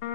Red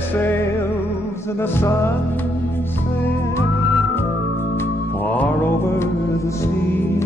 sails in the sunset, far over the sea.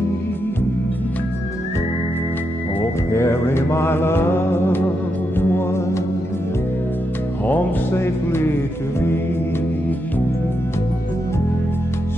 Oh, carry my loved one home safely to me.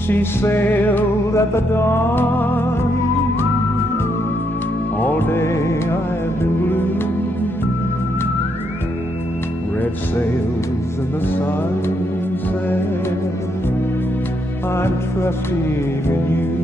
She sailed at the dawn. All day I've been blue. Red sails in the sunset. I'm trusting in you.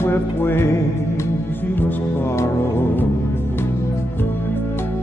Swift wings you must borrow.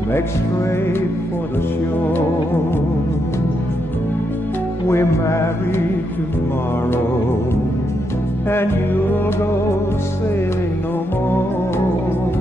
Make straight for the shore. Marry tomorrow, and you'll go sailing no more.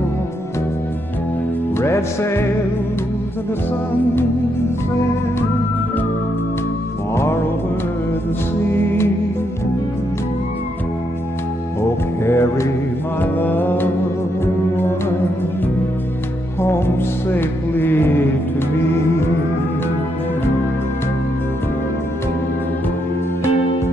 Red sails in the sunset, far over the sea. Oh, carry my loved one home safely to me.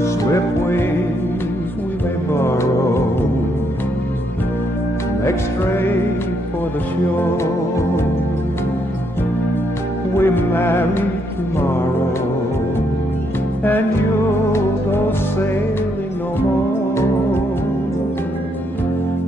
Swift wings we may borrow, make straight for the shore. We marry tomorrow, and you'll go sailing no more.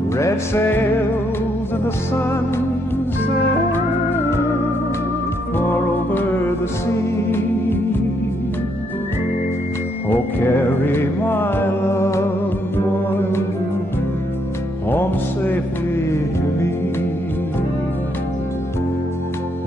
Red sails in the sunset, far over the sea. Oh, carry my loved one home safely to me.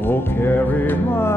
Oh, carry my